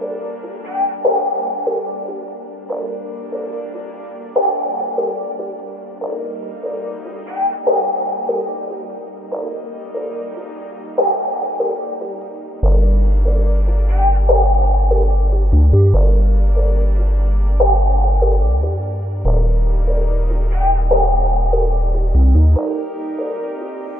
Ha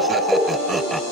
ha ha ha ha ha.